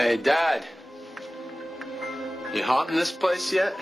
Hey, Dad. You haunting this place yet?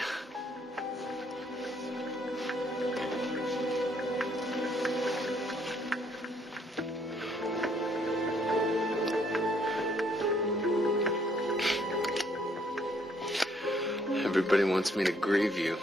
Everybody wants me to grieve you.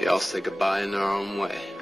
They all say goodbye in their own way.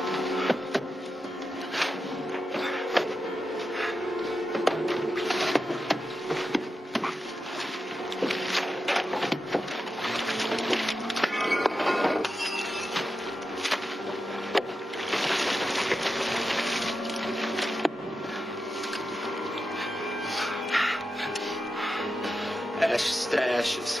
Ashes to ashes.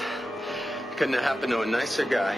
Couldn't have happened to a nicer guy.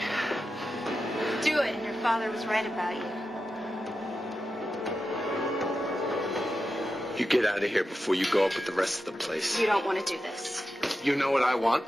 Do it, and your father was right about you. You get out of here before you go up with the rest of the place. You don't want to do this. You know what I want?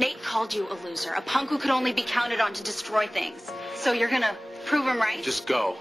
Nate called you a loser, a punk who could only be counted on to destroy things. So you're gonna prove him right? Just go.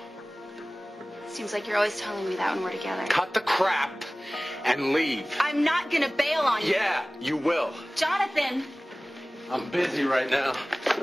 Seems like you're always telling me that when we're together. Cut the crap and leave. I'm not gonna bail on you. Yeah, you will. Jonathan, I'm busy right now.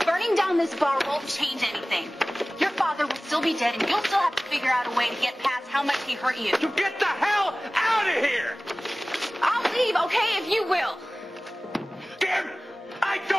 burning down this bar won't change anything. Your father will still be dead, and you'll still have to figure out a way to get past how much he hurt you. You get the hell out of here! I'll leave, okay, if you will.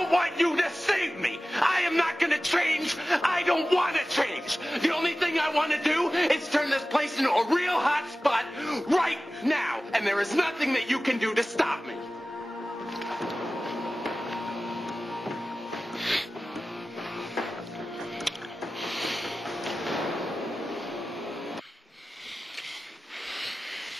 Don't want you to save me! I am not gonna change! I don't want to change! The only thing I want to do is turn this place into a real hot spot right now! And there is nothing that you can do to stop me!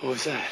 What was that?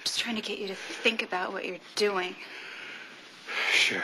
I'm just trying to get you to think about what you're doing. Sure.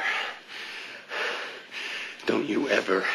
Don't you ever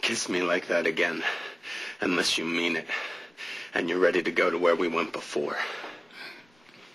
kiss me like that again, unless you mean it, and you're ready to go to where we went before.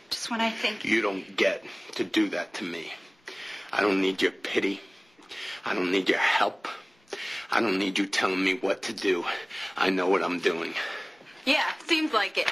Just when I think. You don't get to do that to me. I don't need your pity. I don't need your help. I don't need you telling me what to do. I know what I'm doing. Yeah, seems like it.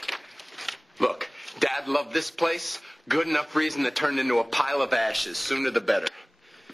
Look, Dad loved this place. Good enough reason to turn it into a pile of ashes. Sooner the better.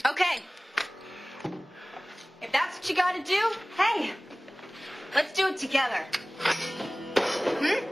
Okay. If that's what you gotta do, hey, let's do it together. Hmm?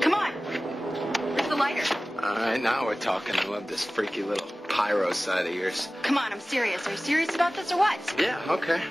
Come on. Where's the lighter? All right, now we're talking. I love this freaky little pyro side of yours. Come on, I'm serious. Are you serious about this or what? Yeah, okay.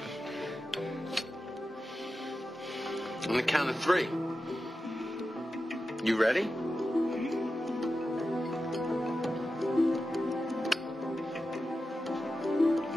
On the count of three. You ready?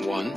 One,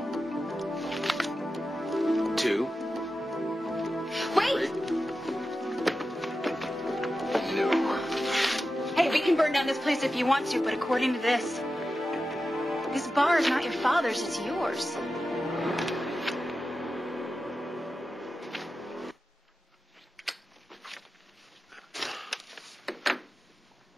two, Wait! three. No. Hey, we can burn down this place if you want to, but according to this, this bar is not your father's, it's yours.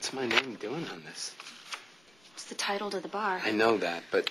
What's my name doing on this? It's the title to the bar. I know that, but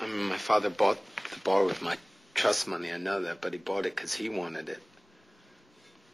I mean, my father bought the bar with my trust money. I know that, but he bought it because he wanted it.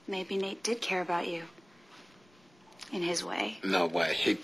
Maybe Nate did care about you. In his way. No way. He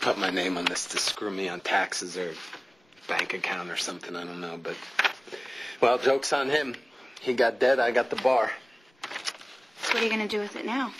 put my name on this to screw me on taxes or bank account or something. I don't know, but well, joke's on him. He got dead. I got the bar. So what are you gonna do with it now?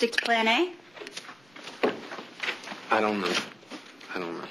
Stick to plan A? I don't know. I don't know.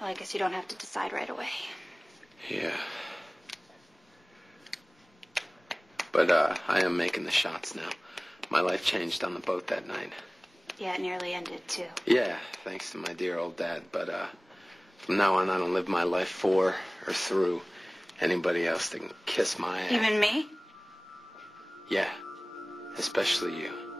Well, I guess you don't have to decide right away. Yeah. But uh, I am making the shots now. My life changed on the boat that night. Yeah, it nearly ended too. Yeah, thanks to my dear old dad. But uh, from now on, I don't live my life for or through anybody else that can kiss my ass. Even me? Yeah, especially you.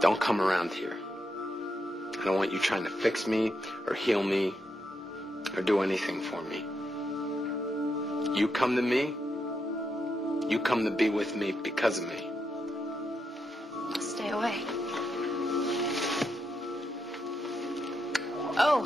Don't come around here. I don't want you trying to fix me or heal me or do anything for me. You come to me, you come to be with me because of me. I'll stay away. Oh.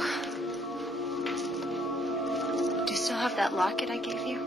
Do you still have that locket I gave you?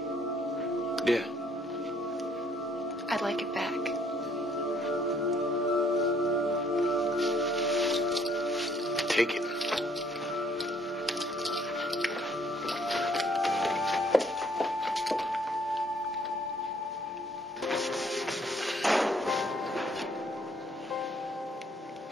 Yeah. I'd like it back.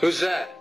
Who's that?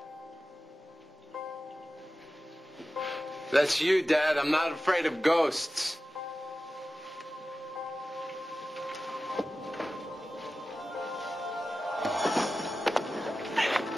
That's you, Dad. I'm not afraid of ghosts.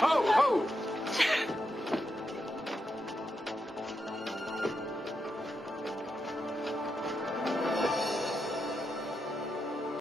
Ho, ho!